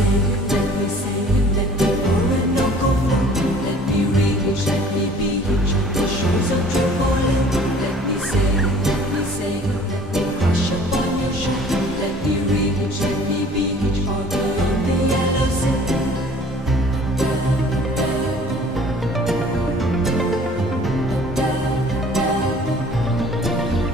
sin.